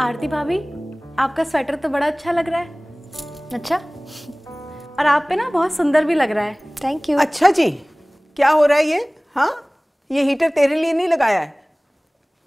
आरती भाभी आपका स्वेटर तो बड़ा अच्छा लग रहा है। अच्छा? और आप पे ना बहुत सुंदर भी लग रहा है। थैंक यू अच्छा जी क्या हो रहा है ये? हाँ ये हीटर तेरे लिए नहीं लगाया है?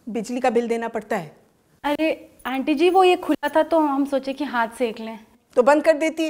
बिजली का बिल देना पड़ता है। अरे आंटी जी वो ये खुला था तो हम सोचे कि हाथ सेक लें। तो बंद कर देती।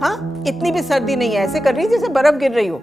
हाँ इतनी भी सर्दी नहीं है ऐसे कर रही है जैसे बर्फ़ गिर रही हो।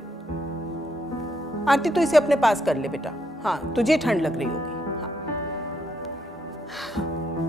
आंटी तो इसे अपने पास कर ले बेटा। हाँ तुझे ठंड लग रही होगी। हाँ।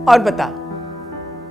और बता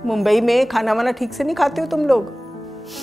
मुंबई में खाना वाना ठीक से नहीं खाते हो तुम लोग?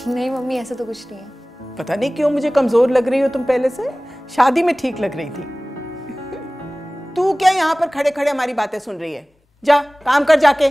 नहीं मम्मी ऐसा तो कुछ नहीं है। पता नहीं क्यों मुझे कमज़ोर लग रही हो तुम पहले से? शादी में ठीक लग रही थी। तू क्या यहाँ पर खड़े खड़े हमारी बातें सुन रही है? जा, काम कर जाके।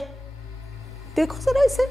देखो जरा इसे।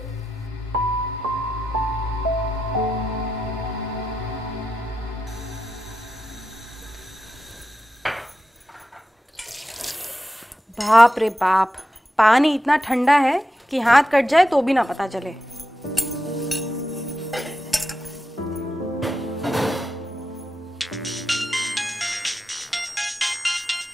बाप रे बाप, पानी इतना ठंडा है कि हाथ कट जाए तो भी ना पता चले।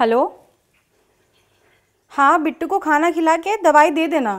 हेलो? हाँ बिट्टू को खाना खिला के दवाई दे देना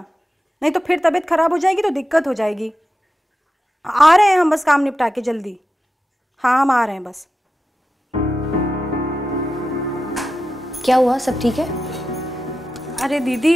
नहीं तो फिर तबीयत खराब हो जाएगी तो दिक्कत हो जाएगी। आ रहे हैं हम बस काम निपटा के जल्दी। हाँ हम आ रहे हैं बस। क्या हुआ? सब ठीक है? अरे दीदी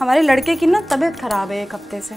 हमारे लड़के की ना तबीयत खराब है एक हफ़्ते से।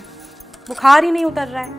बुखार ही नहीं उतर रहा है।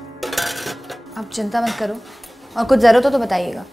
आप चिंता मत करो। और कुछ ज़रूरत हो तो बताइएगा।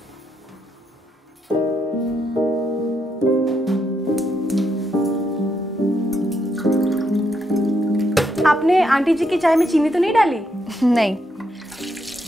आपने आंटी जी की चाय में चीनी तो नहीं डाली? नहीं।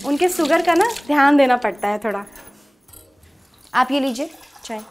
उनके शुगर का ना ध्यान देना पड़ता है थोड़ा। आप ये लीजिए। चाय।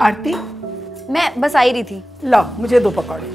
आरती मैं बस आई रही थी। लाओ मुझे दो पकौड़े।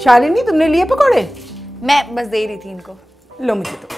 शालिनी तुमने लिए पकौड़े? मैं बस दे रही थी इनको। लो मुझे तो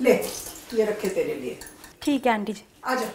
ले ये रखे तेरे लिए। ठीक है आंटी जी। आ जा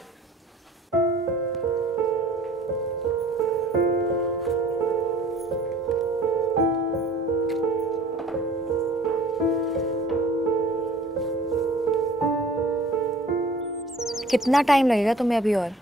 कितना टाइम लगेगा तुम्हें अभी और?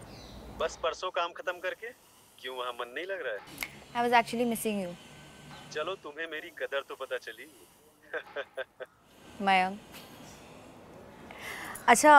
बस परसों काम खत्म करके? क्यों वहाँ मन नहीं लग रहा है? I was actually missing you चलो तुम्हें मेरी कदर तो पता चली। मयंक अच्छा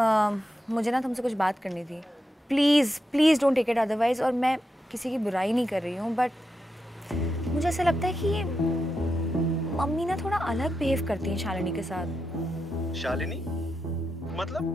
अ, मुझे ना तुमसे कुछ बात करनी थी। Please please don't take it otherwise और मैं किसी की बुराई नहीं कर रही हूँ बट मुझे ऐसा लगता है कि ये मम्मी ना थोड़ा अलग बिहेव करती हैं शालिनी के साथ। शालिनी? मतलब?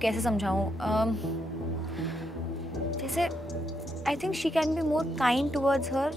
कैसे समझाऊँ? जैसे I think she can be more kind towards her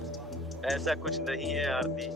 ऐसा कुछ नहीं है आरती।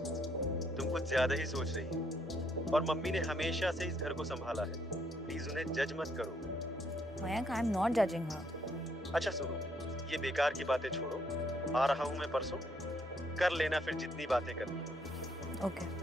तुम कुछ ज़्यादा ही सोच रही हो। और मम्मी ने हमेशा से इस घर को संभाला है। प्लीज़ उन्हें जज मत करो। Mayank I am not judging her अच्छा सुनो ये बेकार की बातें छोड़ो। आ रहा हूँ मैं परसों। कर लेना फिर जितनी बातें करनी। ओके बाय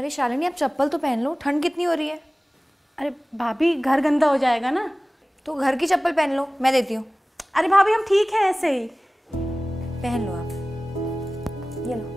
अरे शालिनी आप चप्पल तो पहन लो ठंड कितनी हो रही है? अरे भाभी घर गंदा हो जाएगा ना? तो घर की चप्पल पहन लो मैं देती हूँ। अरे भाभी हम ठीक हैं ऐसे ही। पहन लो आप। ये लो।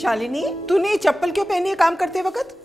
शालिनी तूने ये चप्पल क्यों पहनी है काम करते वक्त?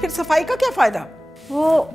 फिर सफ़ाई का क्या फ़ायदा? वो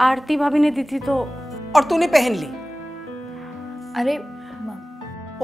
आरती भाभी ने दी थी तो और तूने पहन ली। अरे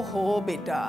ओहो बेटा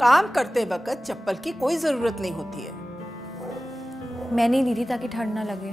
काम करते वक्त चप्पल की कोई ज़रूरत नहीं होती है। मैंने ही दी थी ताकि ठंड ना लगे।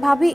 भाभी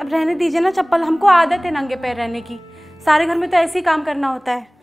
अब रहने दीजिए ना चप्पल हमको आदत है नंगे पैर रहने की। सारे घर में तो ऐसे ही काम करना होता है।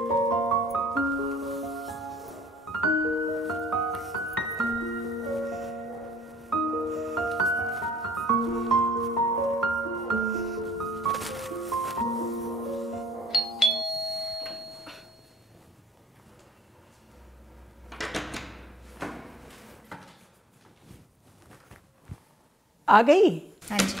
आ गई? हाँ जी।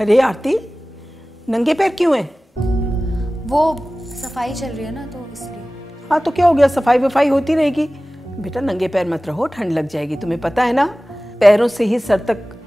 अरे आरती नंगे पैर क्यों है? वो सफ़ाई चल रही है ना तो इसलिए। हाँ तो क्या हो गया? सफ़ाई वफाई होती रहेगी। बेटा नंगे पैर मत रहो ठंड लग जाएगी तुम्हें पता है ना? पैरों से ही सर तक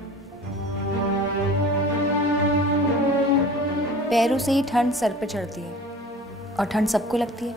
पैरों से ही ठंड सर पे चढ़ती है और ठंड सबको लगती है।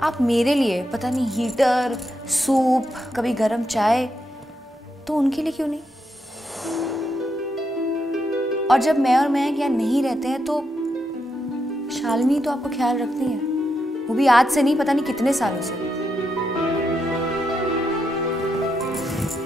आप मेरे लिए, पता नहीं, हीटर, सूप, कभी गरम चाय तो उनके लिए क्यों नहीं? और जब मैं और मैं यहाँ नहीं रहते हैं तो शालिनी तो आपको ख्याल रखती है। वो भी आज से नहीं, पता नहीं कितने सालों से।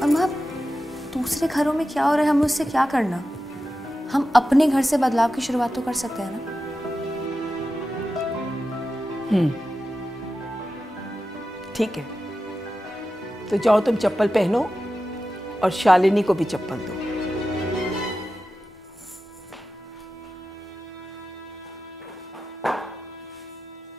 और माँ दूसरे घरों में क्या हो रहा है? हमें उससे क्या करना? हम अपने घर से बदलाव की शुरुआत तो कर सकते हैं ना? हम्म। ठीक है। तो जाओ तुम चप्पल पहनो और शालिनी को भी चप्पल दो।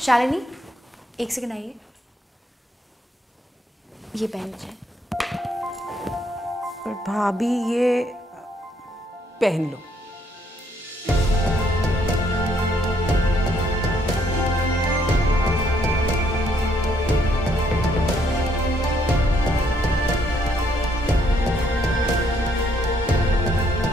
शालिनी एक सेकंड आइए। ये पहन लीजिए। भाभी ये पहन लो।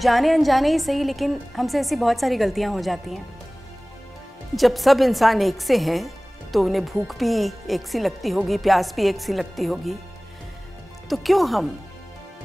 जाने अनजाने ही सही लेकिन हमसे ऐसी बहुत सारी गलतियाँ हो जाती हैं। जब सब इंसान एक से हैं तो उन्हें भूख भी एक सी लगती होगी प्यास भी एक सी लगती होगी। तो क्यों हम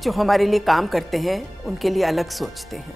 जो हमारे लिए काम करते हैं उनके लिए अलग सोचते हैं?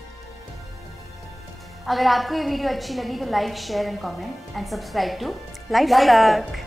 अगर आपको ये वीडियो अच्छी लगी तो like share and comment and subscribe to life luck